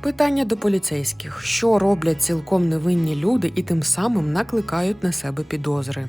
Питання до поліцейських: що роблять цілком невинні люди і тим самим накликають на себе підозри.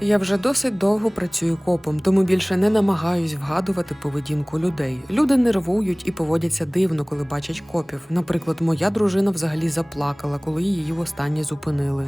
Я вже досить довго працюю копом, тому більше не намагаюсь вгадувати поведінку людей. Люди нервують і поводяться дивно, коли бачать копів. Наприклад, моя дружина взагалі заплакала, коли її востаннє зупинили.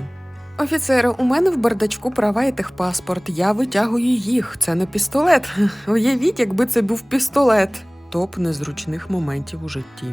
Офіцери, у мене в бардачку права і техпаспорт. Я витягую їх. Це не пістолет. Уявіть, якби це був пістолет. Топ незручних моментів у житті.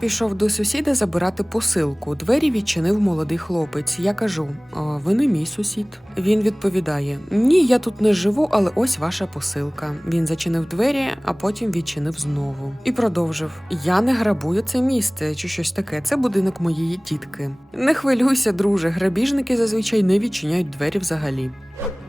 Пішов до сусіда забирати посилку. Двері відчинив молодий хлопець. Я кажу: «А, ви не мій сусід. Він відповідає: Ні, я тут не живу, але ось ваша посилка. Він зачинив двері, а потім відчинив знову. І продовжив: Я не грабую це місце чи щось таке. Це будинок моєї тітки. Не хвилюйся, друже. Грабіжники зазвичай не відчиняють двері взагалі.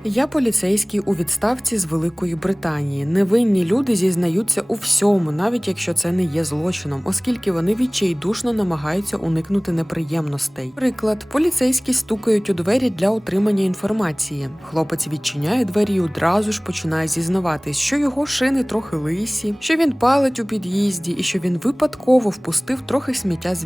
Я поліцейський у відставці з Великої Британії. Невинні люди зізнаються у всьому, навіть якщо це не є злочином, оскільки вони відчайдушно намагаються уникнути неприємностей. Приклад, поліцейські стукають у двері для отримання інформації. Хлопець відчиняє двері і одразу ж починає зізнаватись, що його шини трохи лисі, що він палить у під'їзді і що він випадково впустив трохи сміття з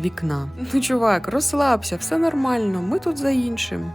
вікна. Ну, чувак, розслабся, все нормально. Ми тут за іншим.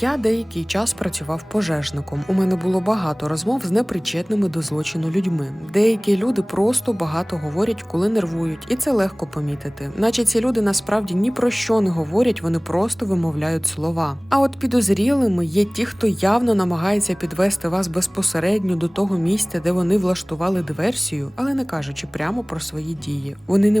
Я деякий час працював пожежником. У мене було багато розмов з непричетними до злочину людьми. Деякі люди просто багато говорять, коли нервують, і це легко помітити. Наче ці люди насправді ні про що не говорять, вони просто вимовляють слова. А от підозрілими є ті, хто явно намагається підвести вас безпосередньо до того місця, де вони влаштували диверсію, але не кажучи прямо про свої дії. Вони не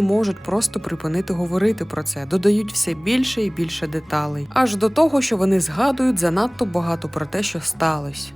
можуть просто припинити говорити про це, додають все більше і більше деталей, аж до того, що вони згадують занадто багато про те, що сталося.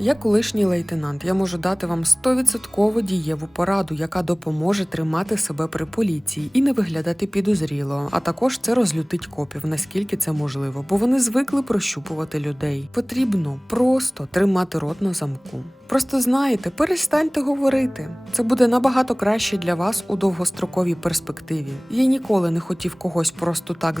Я колишній лейтенант. Я можу дати вам 100% дієву пораду, яка допоможе тримати себе при поліції і не виглядати підозріло. А також це розлютить копів, наскільки це можливо, бо вони звикли прощупувати людей. Потрібно просто тримати рот на замку. Просто знаєте, перестаньте говорити. Це буде набагато краще для вас у довгостроковій перспективі. Я ніколи не хотів когось просто так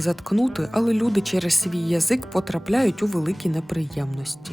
заткнути, але люди через свій язик потрапляють у великі неприємності.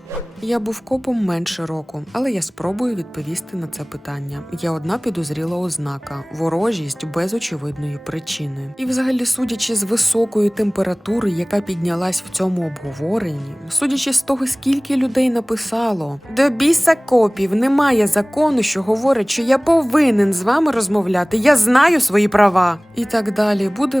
Я був копом менше року, але я спробую відповісти на це питання. Є одна підозріла ознака ворожість без очевидної причини. І, взагалі, судячи з високої температури, яка піднялась в цьому обговоренні, судячи з того, скільки людей написало, до біса копів немає закону, що говорить, що я повинен з вами розмовляти. Я знаю свої права. І так далі буде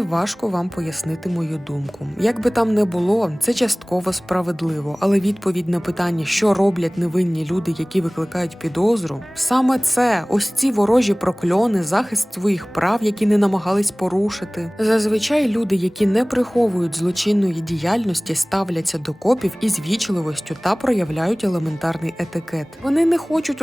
важко вам пояснити мою думку. Як би там не було, це частково справедливо, але відповідь на питання, що роблять невинні люди, які викликають підозру, саме це ось ці ворожі прокльони, захист своїх прав, які не намагались порушити. Зазвичай люди, які не приховують злочинної діяльності, ставляться до копів із вічливостю та проявляють елементарний етикет. Вони не хочуть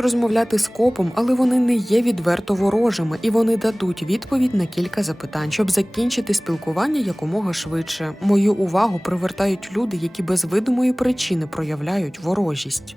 розмовляти з копом, але вони не є відверто ворожими, і вони дадуть відповідь на кілька запитань, щоб закінчити спілкування якомога швидше. Мою увагу привертають люди, які без видимої причини проявляють ворожість.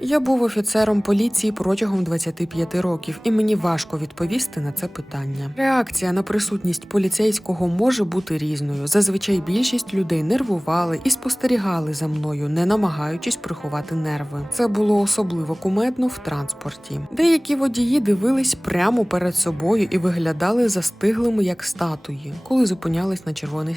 Я був офіцером поліції протягом 25 років, і мені важко відповісти на це питання. Реакція на присутність поліцейського може бути різною. Зазвичай більшість людей нервували і спостерігали за мною, не намагаючись приховати нерви. Це було особливо кумедно в транспорті. Деякі водії дивились прямо перед собою і виглядали застиглими як статуї, коли зупинялись на червоне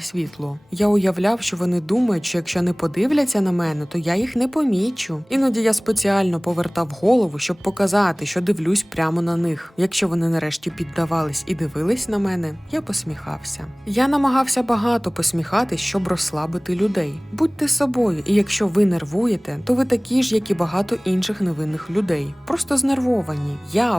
світло. Я уявляв, що вони думають, що якщо не подивляться на мене, то я їх не помічу. Іноді я спеціально повертав голову, щоб показати, що дивлюсь прямо на них. Якщо вони нарешті піддавались і дивились на мене, я посміхався. Я намагався багато посміхатись, щоб розслабити людей. Будьте собою, і якщо ви нервуєте, то ви такі ж, як і багато інших невинних людей. Просто знервовані. Я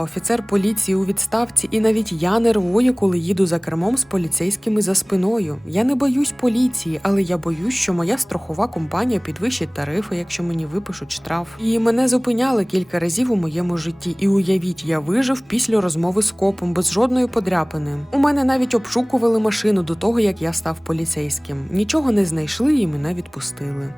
офіцер поліції у відставці, і навіть я нервую, коли їду за кермом з поліцейськими за спиною. Я не боюсь поліції, але я боюсь, що моя страхова компанія підвищить тарифи, якщо мені випишуть штраф. І мене зупиняли кілька разів у моєму житті, і уявіть, я вижив після розмови з копом без жодної подряпини. У мене навіть обшукували машину до того, як я став поліцейським. Нічого не знайшли і мене відпустили.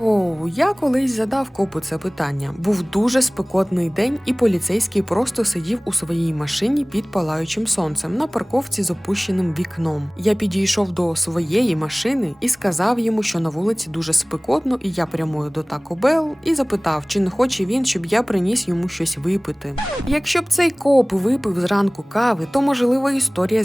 Оу, я колись задав копу це питання. Був дуже спекотний день, і поліцейський просто сидів у своїй машині під палаючим сонцем на парковці з опущеним вікном. Я підійшов до своєї машини і сказав йому, що на вулиці дуже спекотно, і я прямую до Taco Bell, і запитав, чи не хоче він, щоб я приніс йому щось випити. Якщо б цей коп випив зранку кави, то можливо історія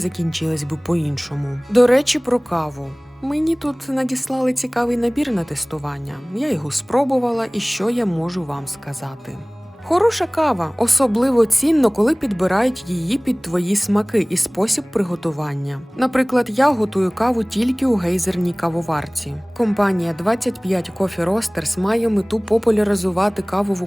закінчилась би по-іншому. До речі, про каву. Мені тут надіслали цікавий набір на тестування. Я його спробувала, і що я можу вам сказати. Хороша кава, особливо цінно, коли підбирають її під твої смаки і спосіб приготування. Наприклад, я готую каву тільки у гейзерній кавоварці. Компанія 25 Coffee Roasters має мету популяризувати кавову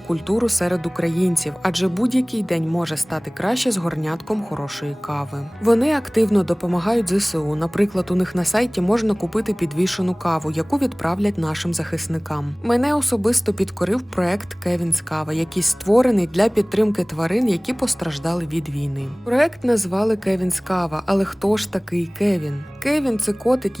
культуру серед українців, адже будь-який день може стати краще з горнятком хорошої кави. Вони активно допомагають ЗСУ. Наприклад, у них на сайті можна купити підвішену каву, яку відправлять нашим захисникам. Мене особисто підкорив проект Кевінс Кава, який створений для підтримки тварин, які постраждали від війни. Проект назвали Кевін Скава, але хто ж такий Кевін? Кевін це котик,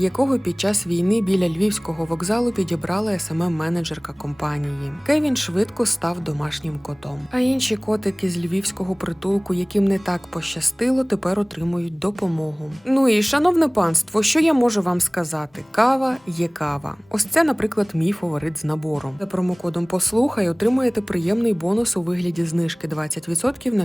якого під час війни біля львівського вокзалу підібрала смм менеджерка компанії. Кевін швидко став домашнім котом. А інші котики з львівського притулку, яким не так пощастило, тепер отримують допомогу. Ну і шановне панство, що я можу вам сказати? Кава є кава. Ось це, наприклад, мій фаворит з набору. За промокодом Послухай отримуєте приємний бонус у вигляді знижки 20% на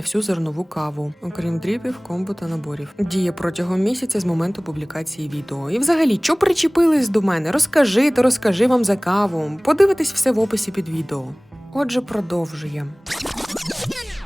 всю зернову каву, окрім дрібів, комбо та наборів. Діє протягом місяця з моменту публікації відео. І взагалі, що причепились до мене? Розкажи та розкажи вам за каву. Подивитесь все в описі під відео. Отже, продовжуємо.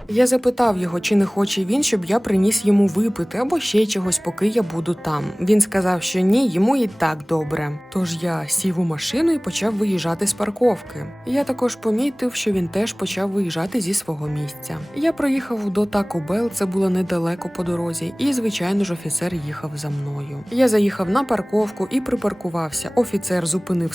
Я запитав його, чи не хоче він, щоб я приніс йому випити або ще чогось, поки я буду там. Він сказав, що ні, йому і так добре. Тож я сів у машину і почав виїжджати з парковки. Я також помітив, що він теж почав виїжджати зі свого місця. Я проїхав до Taco Bell, це було недалеко по дорозі, і звичайно ж офіцер їхав за мною. Я заїхав на парковку і припаркувався. Офіцер зупинив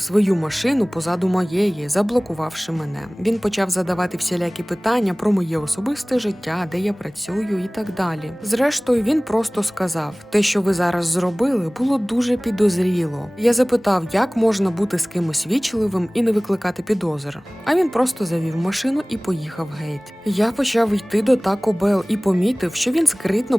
свою машину позаду моєї, заблокувавши мене. Він почав задавати всілякі питання про моє особисте життя, де я працюю і так далі. Зрештою, він просто сказав: те, що ви зараз зробили, було дуже підозріло. Я запитав, як можна бути з кимось вічливим і не викликати підозр. А він просто завів машину і поїхав геть. Я почав йти до Taco Bell і помітив, що він скритно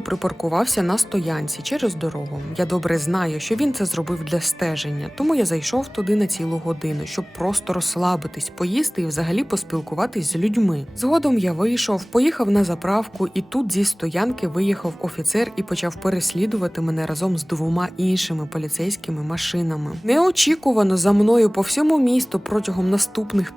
припаркувався на стоянці через дорогу. Я добре знаю, що він це зробив для стеження, тому я зайшов туди на цілу годину, щоб просто розслабитись, поїсти і взагалі поспілкуватись з людьми. Згодом я вийшов, поїхав на заправку, і тут зі стоянки виїхав офіцер і почав переслідувати мене разом з двома іншими поліцейськими машинами. Неочікувано за мною по всьому місту протягом наступних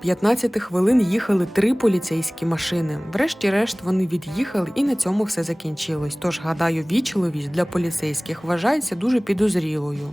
15 хвилин їхали три поліцейські машини. Врешті-решт вони від'їхали, і на цьому все закінчилось. Тож гадаю, вічливість для поліцейських вважається дуже підозрілою.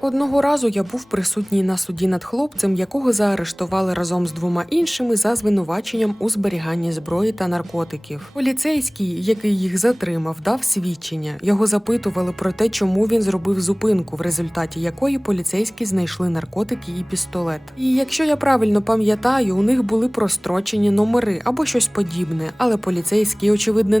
Одного разу я був присутній на суді над хлопцем, якого заарештували разом з двома іншими за звинуваченням у зберіганні зброї та наркотиків. Поліцейський, який їх затримав, дав свідчення. Його запитували про те, чому він зробив зупинку, в результаті якої поліцейські знайшли наркотики і пістолет. І якщо я правильно пам'ятаю, у них були прострочені номери або щось подібне, але поліцейський, очевидно,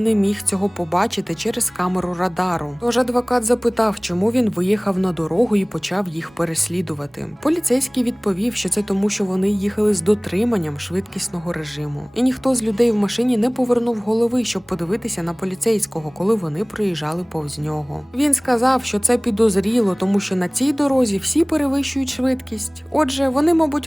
не міг цього побачити через камеру радару. Тож адвокат запитав, чому він виїхав на дорогу і почав їх переслідувати. Поліцейський відповів, що це тому, що вони їхали з дотриманням швидкісного режиму, і ніхто з людей в машині не повернув голови, щоб подивитися на поліцейського, коли вони проїжджали повз нього. Він сказав, що це підозріло, тому що на цій дорозі всі перевищують швидкість. Отже, вони, мабуть,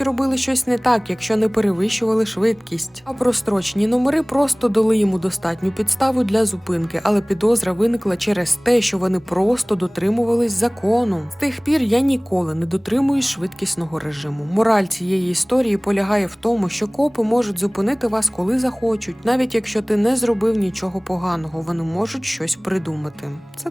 робили щось не так, якщо не перевищували швидкість. А прострочні номери просто дали йому достатню підставу для зупинки, але підозра виникла через те, що вони просто дотримувались закону. З тих пір я ніколи не дотримуюсь швидкісного режиму. Мораль цієї історії полягає в тому, що копи можуть зупинити вас, коли захочуть, навіть якщо ти не зробив нічого поганого, вони можуть щось придумати. Це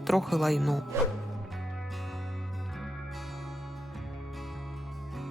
трохи лайно.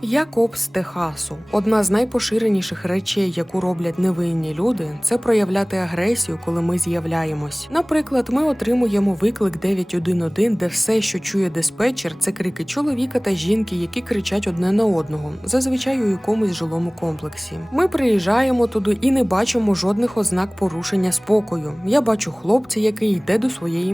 Я коп з Техасу. Одна з найпоширеніших речей, яку роблять невинні люди, це проявляти агресію, коли ми з'являємось. Наприклад, ми отримуємо виклик 911, де все, що чує диспетчер, це крики чоловіка та жінки, які кричать одне на одного, зазвичай у якомусь жилому комплексі. Ми приїжджаємо туди і не бачимо жодних ознак порушення спокою. Я бачу хлопця, який йде до своєї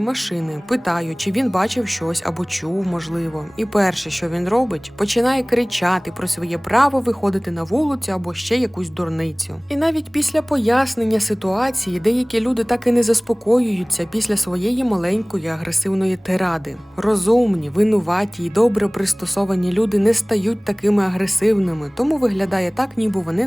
машини, питаю, чи він бачив щось або чув, можливо. І перше, що він робить, починає кричати дбати про своє право виходити на вулицю або ще якусь дурницю. І навіть після пояснення ситуації деякі люди так і не заспокоюються після своєї маленької агресивної тиради. Розумні, винуваті і добре пристосовані люди не стають такими агресивними, тому виглядає так, ніби вони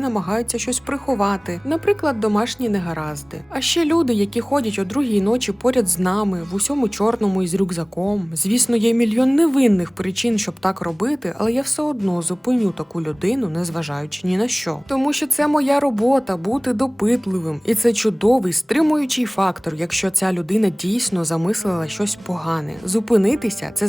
намагаються щось приховати, наприклад, домашні негаразди. А ще люди, які ходять о другій ночі поряд з нами, в усьому чорному із рюкзаком. Звісно, є мільйон невинних причин, щоб так робити, але я все одно зупиню таку людину, незважаючи ні на що. Тому що це моя робота бути допитливим, і це чудовий стримуючий фактор, якщо ця людина дійсно замислила щось погане. Зупинитися це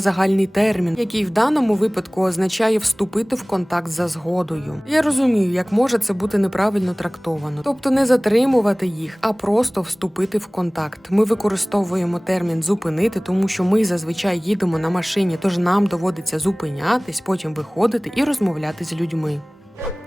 загальний термін, який в даному випадку означає вступити в контакт за згодою. Я розумію, як може це бути неправильно трактовано, тобто не затримувати їх, а просто вступити в контакт. Ми використовуємо термін зупинити, тому що ми зазвичай їдемо на машині, тож нам доводиться зупинятись, потім виходити і розмовляти з людьми.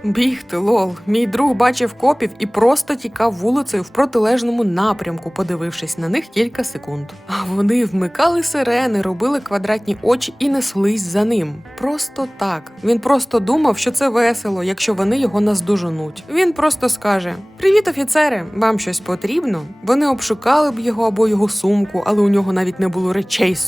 Бігти, лол. Мій друг бачив копів і просто тікав вулицею в протилежному напрямку, подивившись на них кілька секунд. А вони вмикали сирени, робили квадратні очі і неслись за ним. Просто так. Він просто думав, що це весело, якщо вони його наздоженуть. Він просто скаже: Привіт, офіцери! Вам щось потрібно? Вони обшукали б його або його сумку, але у нього навіть не було речей з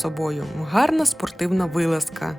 собою. Гарна спортивна вилазка.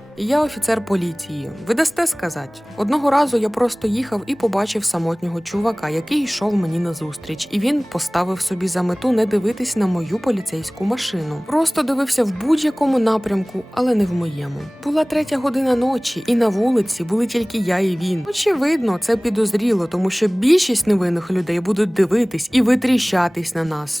Я офіцер поліції. Ви дасте сказати? Одного разу я просто їхав і побачив самотнього чувака, який йшов мені назустріч, і він поставив собі за мету не дивитись на мою поліцейську машину. Просто дивився в будь-якому напрямку, але не в моєму. Була третя година ночі, і на вулиці були тільки я і він. Очевидно, це підозріло, тому що більшість невинних людей будуть дивитись і витріщатись на нас.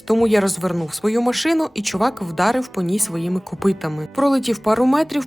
Тому я розвернув свою машину, і чувак вдарив по ній своїми копитами. Пролетів пару метрів,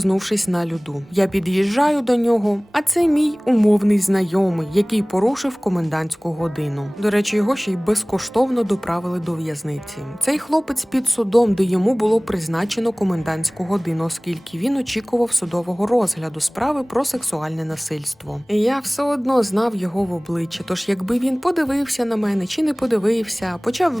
послизнувшись на льоду. Я під'їжджаю до нього, а це мій умовний знайомий, який порушив комендантську годину. До речі, його ще й безкоштовно доправили до в'язниці. Цей хлопець під судом, де йому було призначено комендантську годину, оскільки він очікував судового розгляду справи про сексуальне насильство. І я все одно знав його в обличчя. Тож, якби він подивився на мене чи не подивився, почав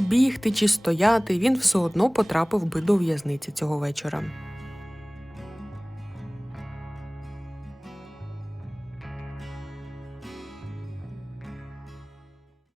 бігти чи стояти, він все одно потрапив би до в'язниці цього вечора.